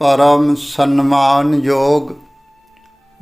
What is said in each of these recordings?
ਪਰਮ ਸਨਮਾਨਯੋਗ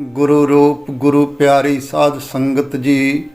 ਗੁਰੂ ਰੂਪ ਗੁਰੂ ਪਿਆਰੀ ਸਾਧ ਸੰਗਤ ਜੀ,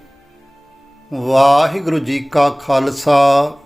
ਵਾਹਿਗੁਰੂ ਜੀ ਕਾ ਖਾਲਸਾ,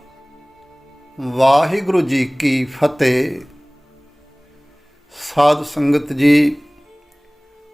ਵਾਹਿਗੁਰੂ ਜੀ ਕੀ ਫਤਿਹ। ਸਾਧ ਸੰਗਤ ਜੀ,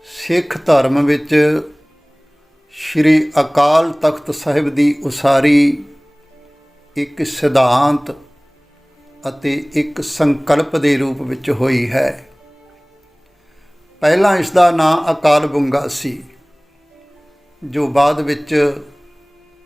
ਸਿੱਖ ਧਰਮ ਵਿੱਚ ਸ੍ਰੀ ਅਕਾਲ ਤਖਤ ਸਾਹਿਬ ਦੀ ਉਸਾਰੀ ਇੱਕ ਸਿਧਾਂਤ ਅਤੇ ਇੱਕ ਸੰਕਲਪ ਦੇ ਰੂਪ ਵਿੱਚ ਹੋਈ ਹੈ। ਪਹਿਲਾਂ ਇਸ ਦਾ ਨਾਂ ਅਕਾਲ ਬੁੰਗਾ ਸੀ, ਜੋ ਬਾਅਦ ਵਿੱਚ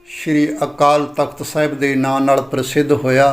ਸ੍ਰੀ ਅਕਾਲ ਤਖਤ ਸਾਹਿਬ ਦੇ ਨਾਂ ਨਾਲ ਪ੍ਰਸਿੱਧ ਹੋਇਆ।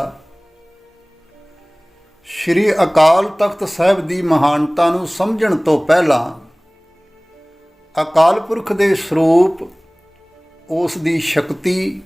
ਸ੍ਰੀ ਅਕਾਲ ਤਖਤ ਸਾਹਿਬ ਦੀ ਮਹਾਨਤਾ ਨੂੰ ਸਮਝਣ ਤੋਂ ਪਹਿਲਾਂ ਅਕਾਲ ਪੁਰਖ ਦੇ ਸਰੂਪ, ਉਸ ਦੀ ਸ਼ਕਤੀ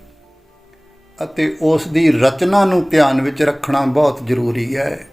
ਅਤੇ ਉਸ ਦੀ ਰਚਨਾ ਨੂੰ ਧਿਆਨ ਵਿੱਚ ਰੱਖਣਾ ਬਹੁਤ ਜ਼ਰੂਰੀ ਹੈ।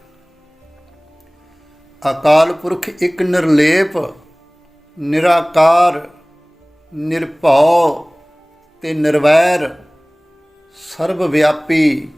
ਅਕਾਲ ਪੁਰਖ ਇੱਕ ਨਿਰਲੇਪ, ਨਿਰਾਕਾਰ, ਨਿਰਭਉ ਤੇ ਨਿਰਵੈਰ ਸਰਬ ਵਿਆਪੀ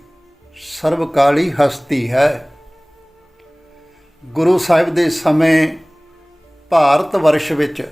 ਸਰਬਕਾਲੀ ਹਸਤੀ ਹੈ। ਗੁਰੂ ਸਾਹਿਬ ਦੇ ਸਮੇਂ ਭਾਰਤ ਵਰਸ਼ ਵਿੱਚ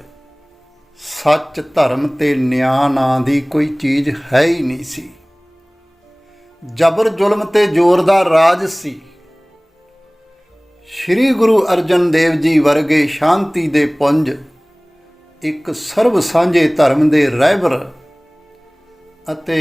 ਸੱਚ ਧਰਮ ਤੇ ਨਿਆਂ ਨਾਂ ਦੀ ਕੋਈ ਚੀਜ਼ ਹੈ ਹੀ ਨਹੀਂ ਸੀ। ਜਬਰ ਜ਼ੁਲਮ ਤੇ ਜ਼ੋਰ ਦਾ ਰਾਜ ਸੀ। ਸ੍ਰੀ ਗੁਰੂ ਅਰਜਨ ਦੇਵ ਜੀ ਵਰਗੇ ਸ਼ਾਂਤੀ ਦੇ ਪੁੰਜ, ਇੱਕ ਸਰਬ ਸਾਂਝੇ ਧਰਮ ਦੇ ਰਹਿਬਰ ਅਤੇ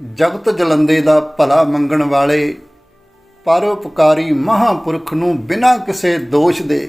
ਜਗਤ ਜਲੰਦੇ ਦਾ ਭਲਾ ਮੰਗਣ ਵਾਲੇ ਪਰਉਪਕਾਰੀ ਮਹਾਪੁਰਖ ਨੂੰ ਬਿਨਾਂ ਕਿਸੇ ਦੋਸ਼ ਦੇ,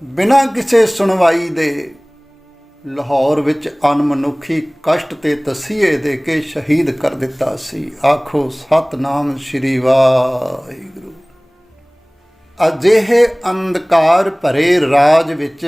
ਬਿਨਾਂ ਕਿਸੇ ਸੁਣਵਾਈ ਦੇ ਲਾਹੌਰ ਵਿੱਚ ਅਨਮਨੁੱਖੀ ਕਸ਼ਟ ਤੇ ਤਸੀਹੇ ਦੇ ਕੇ ਸ਼ਹੀਦ ਕਰ ਦਿੱਤਾ ਸੀ। ਆਖੋ, ਸਤਨਾਮ ਸ੍ਰੀ ਵਾਹਿਗੁਰੂ। ਅਜਿਹੇ ਅੰਧਕਾਰ ਭਰੇ ਰਾਜ ਵਿੱਚ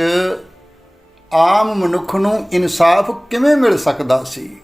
ਆਮ ਮਨੁੱਖ ਨੂੰ ਇਨਸਾਫ ਕਿਵੇਂ ਮਿਲ ਸਕਦਾ ਸੀ?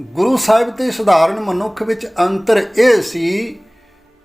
ਗੁਰੂ ਸਾਹਿਬ ਤੇ ਸਧਾਰਨ ਮਨੁੱਖ ਵਿੱਚ ਅੰਤਰ ਇਹ ਸੀ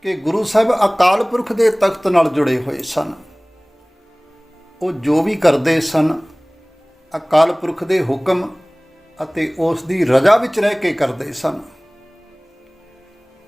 ਕਿ ਗੁਰੂ ਸਾਹਿਬ ਅਕਾਲ ਪੁਰਖ ਦੇ ਤਖਤ ਨਾਲ ਜੁੜੇ ਹੋਏ ਸਨ। ਉਹ ਜੋ ਵੀ ਕਰਦੇ ਸਨ ਅਕਾਲ ਪੁਰਖ ਦੇ ਹੁਕਮ ਅਤੇ ਉਸ ਦੀ ਰਜ਼ਾ ਵਿੱਚ ਰਹਿ ਕੇ ਕਰਦੇ ਸਨ।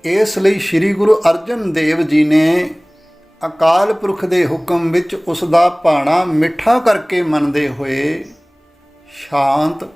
ਇਸ ਲਈ ਸ੍ਰੀ ਗੁਰੂ ਅਰਜਨ ਦੇਵ ਜੀ ਨੇ ਅਕਾਲ ਪੁਰਖ ਦੇ ਹੁਕਮ ਵਿੱਚ ਉਸ ਦਾ ਭਾਣਾ ਮਿੱਠਾ ਕਰਕੇ ਮੰਨਦੇ ਹੋਏ ਸ਼ਾਂਤ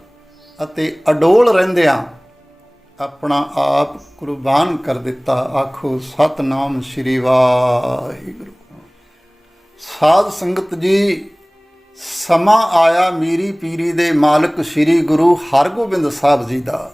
ਅਤੇ ਅਡੋਲ ਰਹਿੰਦਿਆਂ ਆਪਣਾ ਆਪ ਕੁਰਬਾਨ ਕਰ ਦਿੱਤਾ। ਆਖੋ, ਸਤਨਾਮ ਸ੍ਰੀ ਵਾਹਿਗੁਰੂ। ਸਾਧ ਸੰਗਤ ਜੀ ਸਮਾਂ ਆਇਆ ਮੀਰੀ ਪੀਰੀ ਦੇ ਮਾਲਕ ਸ੍ਰੀ ਗੁਰੂ ਹਰਗੋਬਿੰਦ ਸਾਹਿਬ ਜੀ ਦਾ।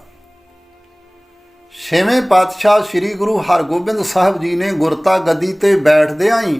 ਛੇਵੇਂ ਪਾਤਸ਼ਾਹ ਸ੍ਰੀ ਗੁਰੂ ਹਰਗੋਬਿੰਦ ਸਾਹਿਬ ਜੀ ਨੇ ਗੁਰਤਾ ਗੱਦੀ ਤੇ ਬੈਠਦਿਆਂ ਹੀ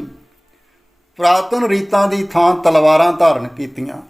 ਪ੍ਰਾਤਨ ਰੀਤਾਂ ਦੀ ਥਾਂ ਤਲਵਾਰਾਂ ਧਾਰਨ ਕੀਤੀਆਂ,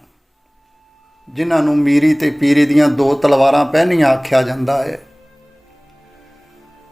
ਜਿਨ੍ਹਾਂ ਨੂੰ ਮੀਰੀ ਤੇ ਪੀਰੀ ਦੀਆਂ ਦੋ ਤਲਵਾਰਾਂ ਪਹਿਨੀਆਂ ਆਖਿਆ ਜਾਂਦਾ ਹੈ।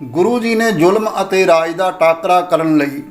ਗੁਰੂ ਜੀ ਨੇ ਜ਼ੁਲਮ ਅਤੇ ਰਾਜ ਦਾ ਟਾਕਰਾ ਕਰਨ ਲਈ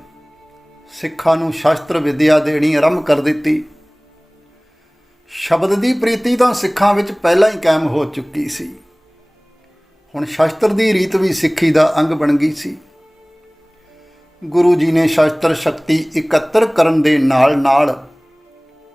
ਸਿੱਖਾਂ ਨੂੰ ਸ਼ਾਸਤਰ ਵਿਦਿਆ ਦੇਣੀ ਆਰੰਭ ਕਰ ਦਿੱਤੀ। ਸ਼ਬਦ ਦੀ ਪ੍ਰੀਤੀ ਤਾਂ ਸਿੱਖਾਂ ਵਿੱਚ ਪਹਿਲਾਂ ਹੀ ਕਾਇਮ ਹੋ ਚੁੱਕੀ ਸੀ। ਹੁਣ ਸ਼ਾਸਤਰ ਦੀ ਰੀਤ ਵੀ ਸਿੱਖੀ ਦਾ ਅੰਗ ਬਣ ਗਈ ਸੀ। ਗੁਰੂ ਜੀ ਨੇ ਸ਼ਾਸਤਰ ਸ਼ਕਤੀ ਇਕੱਤਰ ਕਰਨ ਦੇ ਨਾਲ-ਨਾਲ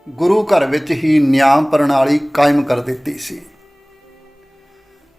ਗੁਰੂ ਘਰ ਵਿੱਚ ਹੀ ਨਿਆਂ ਪ੍ਰਣਾਲੀ ਕਾਇਮ ਕਰ ਦਿੱਤੀ ਸੀ।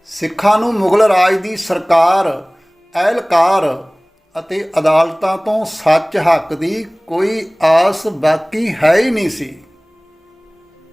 ਸਿੱਖਾਂ ਨੂੰ ਮੁਗਲ ਰਾਜ ਦੀ ਸਰਕਾਰ, ਐਲਕਾਰ ਅਤੇ ਅਦਾਲਤਾਂ ਤੋਂ ਸੱਚ ਹੱਕ ਦੀ ਕੋਈ ਆਸ ਬਾਕੀ ਹੈ ਹੀ ਨਹੀਂ ਸੀ।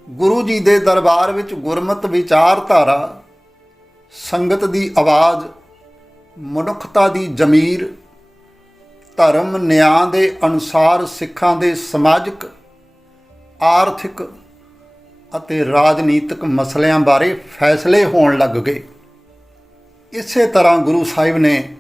ਗੁਰੂ ਜੀ ਦੇ ਦਰਬਾਰ ਵਿੱਚ ਗੁਰਮਤ ਵਿਚਾਰਧਾਰਾ ਸੰਗਤ ਦੀ ਆਵਾਜ਼, ਮਨੁੱਖਤਾ ਦੀ ਜ਼ਮੀਰ, ਧਰਮ ਨਿਆਂ ਦੇ ਅਨੁਸਾਰ ਸਿੱਖਾਂ ਦੇ ਸਮਾਜਿਕ, ਆਰਥਿਕ ਅਤੇ ਰਾਜਨੀਤਿਕ ਮਸਲਿਆਂ ਬਾਰੇ ਫੈਸਲੇ ਹੋਣ ਲੱਗ ਗਏ। ਇਸੇ ਤਰ੍ਹਾਂ ਗੁਰੂ ਸਾਹਿਬ ਨੇ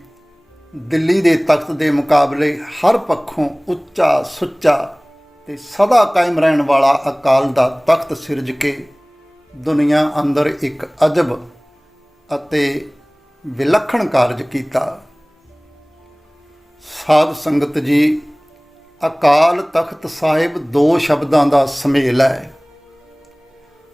ਦਿੱਲੀ ਦੇ ਤਖਤ ਦੇ ਮੁਕਾਬਲੇ ਹਰ ਪੱਖੋਂ ਉੱਚਾ ਸੁੱਚਾ ਤੇ ਸਦਾ ਕਾਇਮ ਰਹਿਣ ਵਾਲਾ ਅਕਾਲ ਦਾ ਤਖਤ ਸਿਰਜ ਕੇ ਦੁਨੀਆ ਅੰਦਰ ਇੱਕ ਅਜਬ ਅਤੇ ਵਿਲੱਖਣ ਕਾਰਜ ਕੀਤਾ। ਸਾਧ ਸੰਗਤ ਜੀ, ਅਕਾਲ ਤਖਤ ਸਾਹਿਬ ਦੋ ਸ਼ਬਦਾਂ ਦਾ ਸਮੇਲ ਹੈ।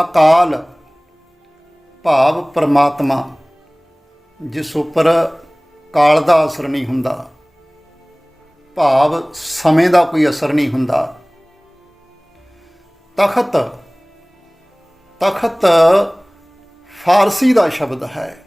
ਅਕਾਲ ਭਾਵ ਪ੍ਰਮਾਤਮਾ, ਜਿਸ ਉੱਪਰ ਕਾਲ ਦਾ ਅਸਰ ਨਹੀਂ ਹੁੰਦਾ। ਭਾਵ ਸਮੇਂ ਦਾ ਕੋਈ ਅਸਰ ਨਹੀਂ ਹੁੰਦਾ। ਤਖਤ ਤਖਤ ਫਾਰਸੀ ਦਾ ਸ਼ਬਦ ਹੈ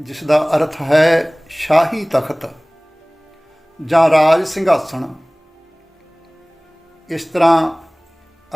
ਜਿਸ ਦਾ ਅਰਥ ਹੈ ਸ਼ਾਹੀ ਤਖਤ ਜਾਂ ਰਾਜ ਸਿੰਘਾਸਣ। ਇਸ ਤਰ੍ਹਾਂ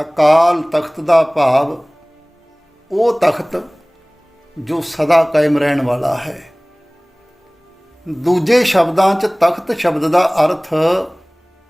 ਅਕਾਲ ਤਖਤ ਦਾ ਭਾਵ ਉਹ ਤਖਤ ਜੋ ਸਦਾ ਕਾਇਮ ਰਹਿਣ ਵਾਲਾ ਹੈ। ਦੂਜੇ ਸ਼ਬਦਾਂ 'ਚ ਤਖਤ ਸ਼ਬਦ ਦਾ ਅਰਥ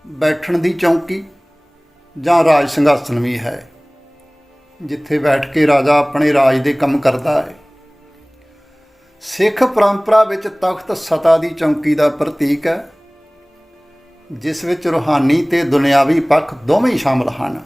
ਬੈਠਣ ਦੀ ਚੌਂਕੀ ਜਾਂ ਰਾਜ ਸਿੰਘਾਸਨ ਵੀ ਹੈ। ਜਿੱਥੇ ਬੈਠ ਕੇ ਰਾਜਾ ਆਪਣੇ ਰਾਜ ਦੇ ਕੰਮ ਕਰਦਾ ਹੈ। ਸਿੱਖ ਪਰੰਪਰਾ ਵਿੱਚ ਤਖਤ ਸਤਾ ਦੀ ਚੌਂਕੀ ਦਾ ਪ੍ਰਤੀਕ ਹੈ, ਜਿਸ ਵਿੱਚ ਰੂਹਾਨੀ ਤੇ ਦੁਨਿਆਵੀ ਪੱਖ ਦੋਵੇਂ ਹੀ ਸ਼ਾਮਲ ਹਨ।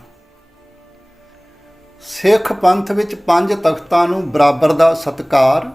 ਸਿੱਖ ਪੰਥ ਵਿੱਚ ਪੰਜ ਤਖਤਾਂ ਨੂੰ ਬਰਾਬਰ ਦਾ ਸਤਕਾਰ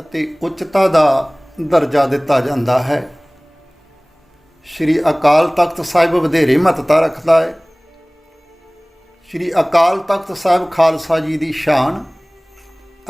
ਅਤੇ ਉੱਚਤਾ ਦਾ ਦਰਜਾ ਦਿੱਤਾ ਜਾਂਦਾ ਹੈ। ਸ਼੍ਰੀ ਅਕਾਲ ਤਖਤ ਸਾਹਿਬ ਵਧੇਰੇ ਮਹੱਤਤਾ ਰੱਖਦਾ ਹੈ। ਸ਼੍ਰੀ ਅਕਾਲ ਤਖਤ ਸਾਹਿਬ ਖਾਲਸਾ ਜੀ ਦੀ ਸ਼ਾਨ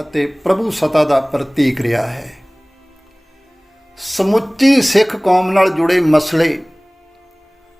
ਅਤੇ ਪ੍ਰਭੂ ਸਤਾ ਦਾ ਪ੍ਰਤੀਕ ਰਿਹਾ ਹੈ। ਸਮੁੱਚੀ ਸਿੱਖ ਕੌਮ ਨਾਲ ਜੁੜੇ ਮਸਲੇ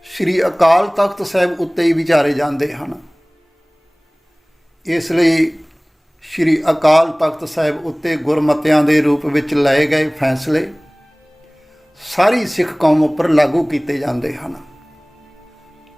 ਸ਼੍ਰੀ ਅਕਾਲ ਤਖਤ ਸਾਹਿਬ ਉੱਤੇ ਹੀ ਵਿਚਾਰੇ ਜਾਂਦੇ ਹਨ। ਇਸ ਲਈ ਸ਼੍ਰੀ ਅਕਾਲ ਤਖਤ ਸਾਹਿਬ ਉੱਤੇ ਗੁਰਮਤਿਆਂ ਦੇ ਰੂਪ ਵਿੱਚ ਲਏ ਗਏ ਫੈਸਲੇ ਸਾਰੀ ਸਿੱਖ ਕੌਮ ਉੱਪਰ ਲਾਗੂ ਕੀਤੇ ਜਾਂਦੇ ਹਨ।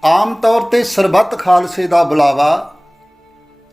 ਆਮ ਤੌਰ ਤੇ ਸਰਬੱਤ ਖਾਲਸੇ ਦਾ ਬੁਲਾਵਾ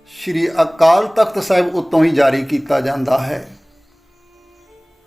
ਸ਼੍ਰੀ ਅਕਾਲ ਤਖਤ ਸਾਹਿਬ ਉਤੋਂ ਹੀ ਜਾਰੀ ਕੀਤਾ ਜਾਂਦਾ ਹੈ।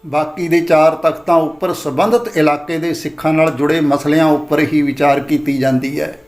ਬਾਕੀ ਦੇ ਚਾਰ ਤਖਤਾਂ ਉੱਪਰ ਸੰਬੰਧਿਤ ਇਲਾਕੇ ਦੇ ਸਿੱਖਾਂ ਨਾਲ ਜੁੜੇ ਮਸਲਿਆਂ ਉੱਪਰ ਹੀ ਵਿਚਾਰ ਕੀਤੀ ਜਾਂਦੀ ਹੈ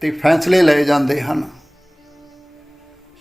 ਤੇ ਫੈਸਲੇ ਲਏ ਜਾਂਦੇ ਹਨ।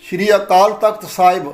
ਸ਼੍ਰੀ ਅਕਾਲ ਤਖਤ ਸਾਹਿਬ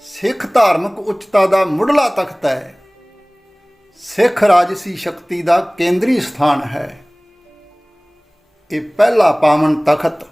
ਸਿੱਖ ਧਾਰਮਿਕ ਉੱਚਤਾ ਦਾ ਮੁੱਢਲਾ ਤਖਤ ਹੈ। ਸਿੱਖ ਰਾਜਸੀ ਸ਼ਕਤੀ ਦਾ ਕੇਂਦਰੀ ਸਥਾਨ ਹੈ। ਇਹ ਪਹਿਲਾ ਪਾਵਨ ਤਖਤ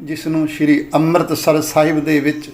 ਜਿਸ ਨੂੰ ਸ਼੍ਰੀ ਅੰਮ੍ਰਿਤਸਰ ਸਾਹਿਬ ਦੇ ਵਿੱਚ,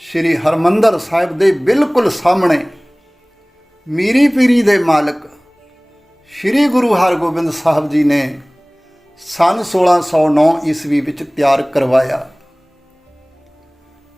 ਸ਼੍ਰੀ ਹਰਮੰਦਰ ਸਾਹਿਬ ਦੇ ਬਿਲਕੁਲ ਸਾਹਮਣੇ ਮੀਰੀ ਪੀਰੀ ਦੇ ਮਾਲਕ ਸ਼੍ਰੀ ਗੁਰੂ ਹਰਗੋਬਿੰਦ ਸਾਹਿਬ ਜੀ ਨੇ ਸਨ 1609 ਈਸਵੀ ਵਿੱਚ ਤਿਆਰ ਕਰਵਾਇਆ।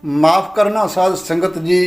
ਮਾਫ ਕਰਨਾ ਸਾਧ ਸੰਗਤ ਜੀ,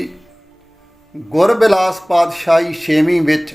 ਗੁਰਬਿਲਾਸ ਪਾਤਸ਼ਾਹੀ 6ਵੀਂ ਵਿੱਚ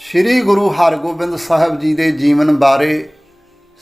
ਸ਼੍ਰੀ ਗੁਰੂ ਹਰਗੋਬਿੰਦ ਸਾਹਿਬ ਜੀ ਦੇ ਜੀਵਨ ਬਾਰੇ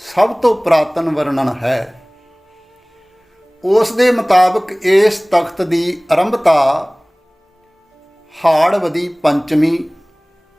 ਸਭ ਤੋਂ ਪ੍ਰਾਤਨ ਵਰਣਨ ਹੈ। ਉਸ ਦੇ ਮੁਤਾਬਕ ਇਸ ਤਖਤ ਦੀ ਆਰੰਭਤਾ ਹਾੜਵਦੀ ਪੰਚਮੀ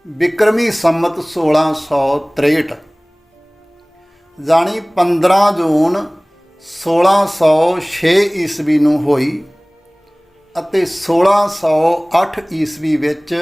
ਵਿਕਰਮੀ ਸੰਮਤ 1663 ਜਾਣੀ 15 ਜੂਨ 1606 ਈਸਵੀ ਨੂੰ ਹੋਈ ਅਤੇ 1608 ਈਸਵੀ ਵਿੱਚ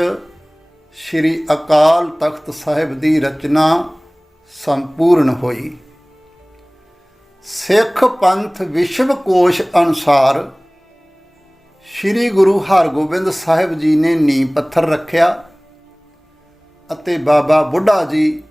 ਸ਼੍ਰੀ ਅਕਾਲ ਤਖਤ ਸਾਹਿਬ ਦੀ ਰਚਨਾ ਸੰਪੂਰਨ ਹੋਈ। ਸਿੱਖ ਪੰਥ ਵਿਸ਼ਵ ਕੋਸ਼ ਅਨੁਸਾਰ ਸ਼੍ਰੀ ਗੁਰੂ ਹਰਗੋਬਿੰਦ ਸਾਹਿਬ ਜੀ ਨੇ ਨੀਂਹ ਪੱਥਰ ਰੱਖਿਆ ਅਤੇ ਬਾਬਾ ਬੁੱਢਾ ਜੀ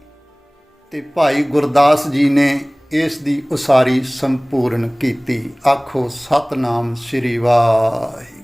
ਤੇ ਭਾਈ ਗੁਰਦਾਸ ਜੀ ਨੇ ਇਸ ਦੀ ਉਸਾਰੀ ਸੰਪੂਰਨ ਕੀਤੀ। ਆਖੋ ਸਤਨਾਮ ਸ੍ਰੀ ਵਾਹਿਗੁਰੂ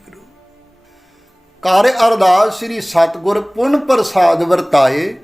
ਕਰ ਅਰਦਾਸ ਸ੍ਰੀ ਸਤਗੁਰ ਪੁਨ ਪ੍ਰਸਾਦ ਵਰਤਾਏ,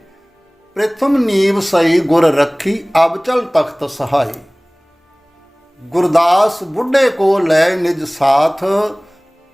ਪ੍ਰਥਮ ਨੀਵ ਸਈ ਗੁਰ ਰੱਖੀ ਅਬਚਲ ਤਖਤ ਸਹਾਈ। ਗੁਰਦਾਸ ਬੁੱਢੇ ਕੋ ਲੈ ਨਿਜ ਸਾਥ,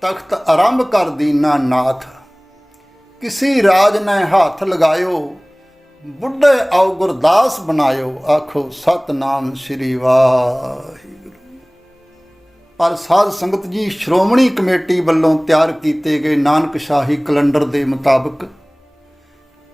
ਤਖਤ ਆਰੰਭ ਕਰ ਦੀਨਾ ਨਾਥ। ਕਿਸੇ ਰਾਜ ਨੇ ਹੱਥ ਲਗਾਇਓ, ਬੁੱਢੇ ਆਉ ਗੁਰਦਾਸ ਬਣਾਇਓ, ਆਖੋ ਸਤਨਾਮ ਸ੍ਰੀ ਵਾਹਿਗੁਰੂ। ਪਰ ਸਾਧ ਸੰਗਤ ਜੀ ਸ਼੍ਰੋਮਣੀ ਕਮੇਟੀ ਵੱਲੋਂ ਤਿਆਰ ਕੀਤੇ ਗਏ ਨਾਨਕ ਸ਼ਾਹੀ ਕੈਲੰਡਰ ਦੇ ਮੁਤਾਬਕ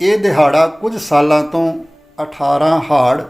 ਇਹ ਦਿਹਾੜਾ ਕੁਝ ਸਾਲਾਂ ਤੋਂ 18 ਹਾੜ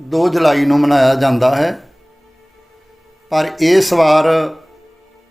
2 ਜੁਲਾਈ ਨੂੰ ਮਨਾਇਆ ਜਾਂਦਾ ਹੈ। ਪਰ ਇਸ ਵਾਰ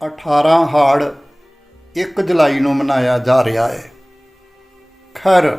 18 ਹਾੜ 1 ਜੁਲਾਈ ਨੂੰ ਮਨਾਇਆ ਜਾ ਰਿਹਾ ਹੈ। ਖੈਰ,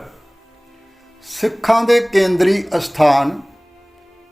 ਸਿੱਖਾਂ ਦੇ ਕੇਂਦਰੀ ਅਸਥਾਨ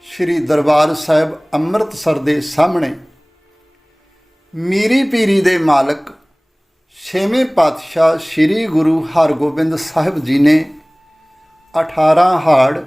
ਸ੍ਰੀ ਦਰਬਾਰ ਸਾਹਿਬ ਅੰਮ੍ਰਿਤਸਰ ਦੇ ਸਾਹਮਣੇ ਮੀਰੀ ਪੀਰੀ ਦੇ ਮਾਲਕ ਛੇਵੇਂ ਪਾਤਸ਼ਾਹ ਸ੍ਰੀ ਗੁਰੂ ਹਰਗੋਬਿੰਦ ਸਾਹਿਬ ਜੀ ਨੇ 18 ਹਾੜ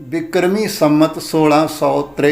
ਬਿਕਰਮੀ ਸੰਮਤ 1663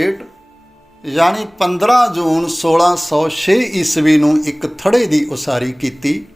ਯਾਨੀ 15 ਜੂਨ 1606 ਈਸਵੀ ਨੂੰ ਇੱਕ ਥੜੇ ਦੀ ਉਸਾਰੀ ਕੀਤੀ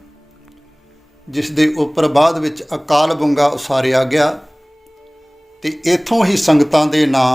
ਜਿਸ ਦੇ ਉੱਪਰ ਬਾਅਦ ਵਿੱਚ ਅਕਾਲ ਬੁੰਗਾ ਉਸਾਰਿਆ ਗਿਆ ਤੇ ਇਥੋਂ ਹੀ ਸੰਗਤਾਂ ਦੇ ਨਾਂ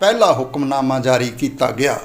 ਪਹਿਲਾ ਹੁਕਮਨਾਮਾ ਜਾਰੀ ਕੀਤਾ ਗਿਆ।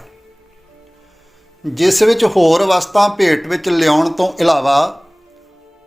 ਜਿਸ ਵਿੱਚ ਹੋਰ ਵਸਤਾਂ ਭੇਟ ਵਿੱਚ ਲਿਆਉਣ ਤੋਂ ਇਲਾਵਾ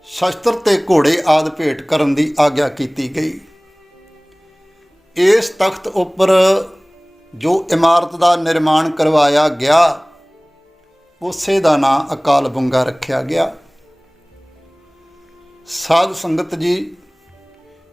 ਸ਼ਸਤਰ ਤੇ ਘੋੜੇ ਆਦ ਭੇਟ ਕਰਨ ਦੀ ਆਗਿਆ ਕੀਤੀ ਗਈ। ਇਸ ਤਖਤ ਉੱਪਰ ਜੋ ਇਮਾਰਤ ਦਾ ਨਿਰਮਾਣ ਕਰਵਾਇਆ ਗਿਆ, ਉਸੇ ਦਾ ਨਾਂ ਅਕਾਲ ਬੁੰਗਾ ਰੱਖਿਆ ਗਿਆ। ਸਾਧ ਸੰਗਤ ਜੀ,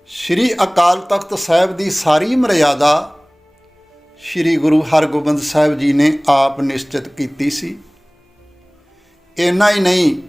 ਸ੍ਰੀ ਅਕਾਲ ਤਖਤ ਸਾਹਿਬ ਦੀ ਸਾਰੀ ਮਰਿਆਦਾ ਸ੍ਰੀ ਗੁਰੂ ਹਰਗੋਬਿੰਦ ਸਾਹਿਬ ਜੀ ਨੇ ਆਪ ਨਿਸ਼ਚਿਤ ਕੀਤੀ ਸੀ। ਇੰਨਾ ਹੀ ਨਹੀਂ,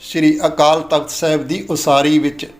ਸ੍ਰੀ ਅਕਾਲ ਤਖਤ ਸਾਹਿਬ ਦੀ ਉਸਾਰੀ ਵਿੱਚ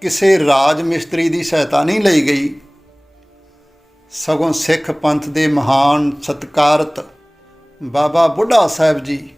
ਕਿਸੇ ਰਾਜ ਮਿਸਤਰੀ ਦੀ ਸਹਾਇਤਾ ਨਹੀਂ ਲਈ ਗਈ। ਸਗੋਂ ਸਿੱਖ ਪੰਥ ਦੇ ਮਹਾਨ ਸਤਕਾਰਤ ਬਾਬਾ ਬੁੱਢਾ ਸਾਹਿਬ ਜੀ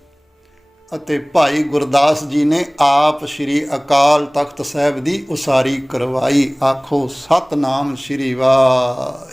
ਅਤੇ ਭਾਈ ਗੁਰਦਾਸ ਜੀ ਨੇ ਆਪ ਸ੍ਰੀ ਅਕਾਲ ਤਖਤ ਸਾਹਿਬ ਦੀ ਉਸਾਰੀ ਕਰਵਾਈ। ਆਖੋ, ਸਤਨਾਮ ਸ੍ਰੀ ਵਾਹਿਗੁਰੂ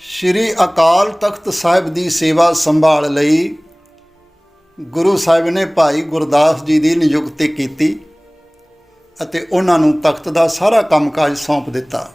ਸ੍ਰੀ ਅਕਾਲ ਤਖਤ ਸਾਹਿਬ ਦੀ ਸੇਵਾ ਸੰਭਾਲ ਲਈ ਗੁਰੂ ਸਾਹਿਬ ਨੇ ਭਾਈ ਗੁਰਦਾਸ ਜੀ ਦੀ ਨਿਯੁਕਤੀ ਕੀਤੀ ਅਤੇ ਉਹਨਾਂ ਨੂੰ ਤਖਤ ਦਾ ਸਾਰਾ ਕੰਮਕਾਜ ਸੌਂਪ ਦਿੱਤਾ।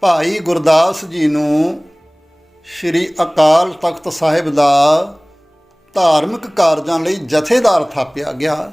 ਭਾਈ ਗੁਰਦਾਸ ਜੀ ਨੂੰ ਸ੍ਰੀ ਅਕਾਲ ਤਖਤ ਸਾਹਿਬ ਦਾ ਧਾਰਮਿਕ ਕਾਰਜਾਂ ਲਈ ਜਥੇਦਾਰ ਥਾਪਿਆ ਗਿਆ।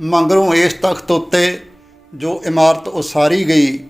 ਮੰਗਰੋਂ ਇਸ ਤਖਤ ਉੱਤੇ ਜੋ ਇਮਾਰਤ ਉਸਾਰੀ ਗਈ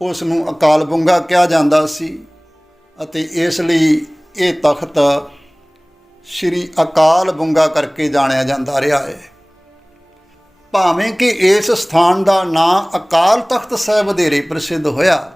ਉਸ ਨੂੰ ਅਕਾਲ ਬੁੰਗਾ ਕਿਹਾ ਜਾਂਦਾ ਸੀ ਅਤੇ ਇਸ ਲਈ ਇਹ ਤਖਤ ਸ੍ਰੀ ਅਕਾਲ ਬੁੰਗਾ ਕਰਕੇ ਜਾਣਿਆ ਜਾਂਦਾ ਰਿਹਾ ਹੈ। ਭਾਵੇਂ ਕਿ ਇਸ ਸਥਾਨ ਦਾ ਨਾਂ ਅਕਾਲ ਤਖਤ ਸਾਹਿਬ ਵਧੇਰੇ ਪ੍ਰਸਿੱਧ ਹੋਇਆ,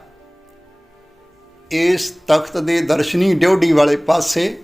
ਇਸ ਤਖਤ ਦੇ ਦਰਸ਼ਨੀ ਡਿਉਢੀ ਵਾਲੇ ਪਾਸੇ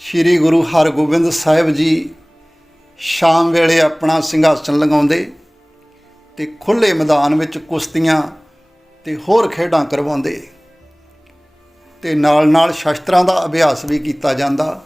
ਸ੍ਰੀ ਗੁਰੂ ਹਰਗੋਬਿੰਦ ਸਾਹਿਬ ਜੀ ਸ਼ਾਮ ਵੇਲੇ ਆਪਣਾ ਸਿੰਘਾਸਨ ਲਗਾਉਂਦੇ ਤੇ ਖੁੱਲੇ ਮੈਦਾਨ ਵਿੱਚ ਕੁਸ਼ਤੀਆਂ ਤੇ ਹੋਰ ਖੇਡਾਂ ਕਰਵਾਉਂਦੇ। ਤੇ ਨਾਲ-ਨਾਲ ਸ਼ਸਤਰਾਂ ਦਾ ਅਭਿਆਸ ਵੀ ਕੀਤਾ ਜਾਂਦਾ।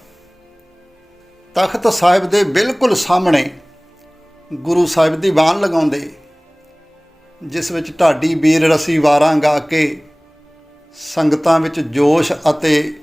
ਤਖਤ ਸਾਹਿਬ ਦੇ ਬਿਲਕੁਲ ਸਾਹਮਣੇ ਗੁਰੂ ਸਾਹਿਬ ਦੀ ਬਾਣ ਲਗਾਉਂਦੇ, ਜਿਸ ਵਿੱਚ ਢਾਡੀ ਵੀਰ ਰਸੀ ਵਾਰਾਂ ਗਾ ਕੇ ਸੰਗਤਾਂ ਵਿੱਚ ਜੋਸ਼ ਅਤੇ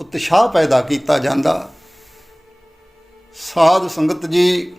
ਉਤਸ਼ਾਹ ਪੈਦਾ ਕੀਤਾ ਜਾਂਦਾ। ਸਾਧ ਸੰਗਤ ਜੀ,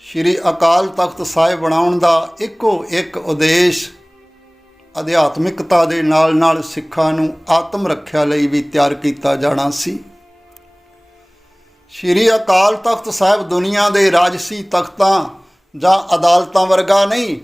ਸ੍ਰੀ ਅਕਾਲ ਤਖਤ ਸਾਹਿਬ ਬਣਾਉਣ ਦਾ ਇੱਕੋ ਇੱਕ ਉਦੇਸ਼ ਅਧਿਆਤਮਿਕਤਾ ਦੇ ਨਾਲ-ਨਾਲ ਸਿੱਖਾਂ ਨੂੰ ਆਤਮ ਰੱਖਿਆ ਲਈ ਵੀ ਤਿਆਰ ਕੀਤਾ ਜਾਣਾ ਸੀ। ਸ੍ਰੀ ਅਕਾਲ ਤਖਤ ਸਾਹਿਬ ਦੁਨੀਆ ਦੇ ਰਾਜਸੀ ਤਖਤਾਂ ਜਾਂ ਅਦਾਲਤਾਂ ਵਰਗਾ ਨਹੀਂ,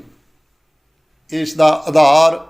ਇਸ ਦਾ ਆਧਾਰ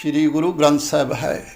ਸ੍ਰੀ ਗੁਰੂ ਗ੍ਰੰਥ ਸਾਹਿਬ ਹੈ।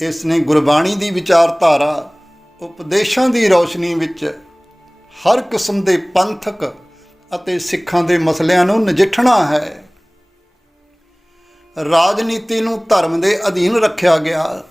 ਇਸ ਨੇ ਗੁਰਬਾਣੀ ਦੀ ਵਿਚਾਰਧਾਰਾ, ਉਪਦੇਸ਼ਾਂ ਦੀ ਰੌਸ਼ਨੀ ਵਿੱਚ ਹਰ ਕਿਸਮ ਦੇ ਪੰਥਕ ਅਤੇ ਸਿੱਖਾਂ ਦੇ ਮਸਲਿਆਂ ਨੂੰ ਨਜਿੱਠਣਾ ਹੈ। ਰਾਜਨੀਤੀ ਨੂੰ ਧਰਮ ਦੇ ਅਧੀਨ ਰੱਖਿਆ ਗਿਆ।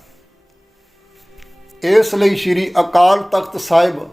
ਇਸ ਲਈ ਸ੍ਰੀ ਅਕਾਲ ਤਖਤ ਸਾਹਿਬ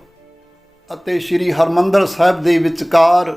ਅਤੇ ਸ੍ਰੀ ਹਰਮੰਦਰ ਸਾਹਿਬ ਦੇ ਵਿਚਕਾਰ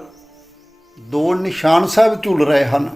ਦੋ ਨਿਸ਼ਾਨ ਸਾਹਿਬ ਝੂਲ ਰਹੇ ਹਨ,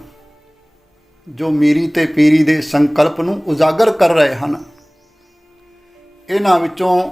ਜੋ ਮੀਰੀ ਤੇ ਪੀਰੀ ਦੇ ਸੰਕਲਪ ਨੂੰ ਉਜਾਗਰ ਕਰ ਰਹੇ ਹਨ। ਇਹਨਾਂ ਵਿੱਚੋਂ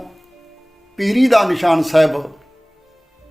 ਪੀਰੀ ਦਾ ਨਿਸ਼ਾਨ ਸਾਹਿਬ,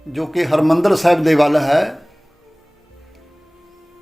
ਜੋ ਕਿ ਹਰਮੰਦਰ ਸਾਹਿਬ ਦੇ ਵੱਲ ਹੈ,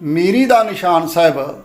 ਮੀਰੀ ਦਾ ਨਿਸ਼ਾਨ ਸਾਹਿਬ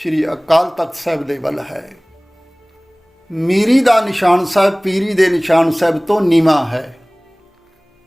ਸ੍ਰੀ ਅਕਾਲ ਤਖਤ ਸਾਹਿਬ ਦੇ ਵੱਲ ਹੈ। ਮੀਰੀ ਦਾ ਨਿਸ਼ਾਨ ਸਾਹਿਬ ਪੀਰੀ ਦੇ ਨਿਸ਼ਾਨ ਸਾਹਿਬ ਤੋਂ ਨੀਵਾ ਹੈ।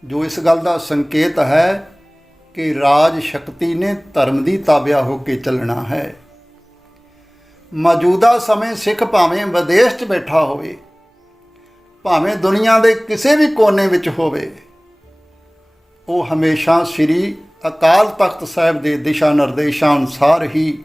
ਜੋ ਇਸ ਗੱਲ ਦਾ ਸੰਕੇਤ ਹੈ ਕਿ ਰਾਜ ਸ਼ਕਤੀ ਨੇ ਧਰਮ ਦੀ ਤਾਬਿਆ ਹੋ ਕੇ ਚੱਲਣਾ ਹੈ। ਮੌਜੂਦਾ ਸਮੇਂ ਸਿੱਖ ਭਾਵੇਂ ਵਿਦੇਸ਼ 'ਚ ਬੈਠਾ ਹੋਵੇ, ਭਾਵੇਂ ਦੁਨੀਆ ਦੇ ਕਿਸੇ ਵੀ ਕੋਨੇ ਵਿੱਚ ਹੋਵੇ, ਉਹ ਹਮੇਸ਼ਾ ਸ੍ਰੀ ਅਕਾਲ ਤਖਤ ਸਾਹਿਬ ਦੇ ਦਿਸ਼ਾ ਨਿਰਦੇਸ਼ਾਂ ਅਨੁਸਾਰ ਹੀ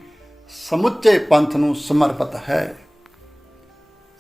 ਸਮੁੱਚੇ ਪੰਥ ਨੂੰ ਸਮਰਪਿਤ ਹੈ।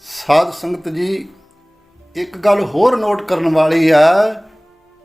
ਸਾਧ ਸੰਗਤ ਜੀ, ਇੱਕ ਗੱਲ ਹੋਰ ਨੋਟ ਕਰਨ ਵਾਲੀ ਹੈ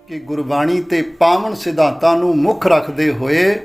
ਕਿ ਗੁਰਬਾਣੀ ਤੇ ਪਾਵਨ ਸਿਧਾਂਤਾਂ ਨੂੰ ਮੁੱਖ ਰੱਖਦੇ ਹੋਏ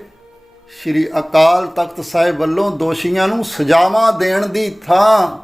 ਸ੍ਰੀ ਅਕਾਲ ਤਖਤ ਸਾਹਿਬ ਵੱਲੋਂ ਦੋਸ਼ੀਆਂ ਨੂੰ ਸਜ਼ਾਵਾਂ ਦੇਣ ਦੀ ਥਾਂ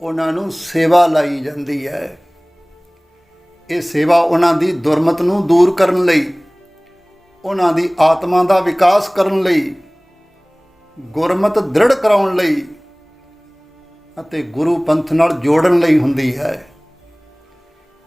ਉਹਨਾਂ ਨੂੰ ਸੇਵਾ ਲਾਈ ਜਾਂਦੀ ਹੈ। ਇਹ ਸੇਵਾ ਉਹਨਾਂ ਦੀ ਦੁਰਮਤ ਨੂੰ ਦੂਰ ਕਰਨ ਲਈ, ਉਹਨਾਂ ਦੀ ਆਤਮਾ ਦਾ ਵਿਕਾਸ ਕਰਨ ਲਈ ਗੁਰਮਤ ਦ੍ਰਿੜ ਕਰਾਉਣ ਲਈ ਅਤੇ ਗੁਰੂ ਪੰਥ ਨਾਲ ਜੋੜਨ ਲਈ ਹੁੰਦੀ ਹੈ।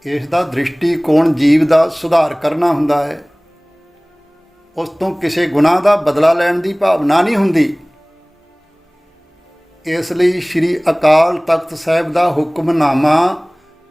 ਇਸ ਦਾ ਦ੍ਰਿਸ਼ਟੀਕੋਣ ਜੀਵ ਦਾ ਸੁਧਾਰ ਕਰਨਾ ਹੁੰਦਾ ਹੈ। ਉਸ ਤੋਂ ਕਿਸੇ ਗੁਨਾਹ ਦਾ ਬਦਲਾ ਲੈਣ ਦੀ ਭਾਵਨਾ ਨਹੀਂ ਹੁੰਦੀ। ਇਸ ਲਈ ਸ੍ਰੀ ਅਕਾਲ ਤਖਤ ਸਾਹਿਬ ਦਾ ਹੁਕਮਨਾਮਾ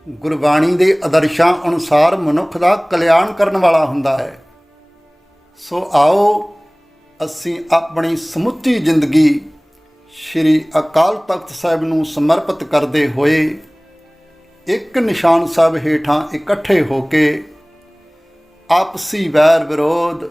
ਗੁਰਬਾਣੀ ਦੇ ਆਦਰਸ਼ਾਂ ਅਨੁਸਾਰ ਮਨੁੱਖ ਦਾ ਕਲਿਆਣ ਕਰਨ ਵਾਲਾ ਹੁੰਦਾ ਹੈ। ਸੋ ਆਓ ਅਸੀਂ ਆਪਣੀ ਸਮੁੱਚੀ ਜ਼ਿੰਦਗੀ ਸ੍ਰੀ ਅਕਾਲ ਤਖਤ ਸਾਹਿਬ ਨੂੰ ਸਮਰਪਿਤ ਕਰਦੇ ਹੋਏ ਇੱਕ ਨਿਸ਼ਾਨ ਸਾਹਿਬ ਹੇਠਾਂ ਇਕੱਠੇ ਹੋ ਕੇ ਆਪਸੀ ਵੈਰ ਵਿਰੋਧ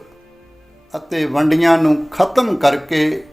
ਅਤੇ ਵੰਡੀਆਂ ਨੂੰ ਖਤਮ ਕਰਕੇ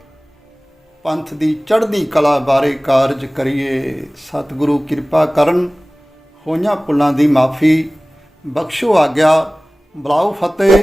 ਪੰਥ ਦੀ ਚੜ੍ਹਦੀ ਕਲਾ ਬਾਰੇ ਕਾਰਜ ਕਰੀਏ। ਸਤਿਗੁਰੂ ਕਿਰਪਾ ਕਰਨ, ਹੋਈਆਂ ਪੁੱਲਾਂ ਦੀ ਮਾਫੀ, ਬਖਸ਼ੋ ਆਗਿਆ ਬਲਾਉ ਫਤਿਹ।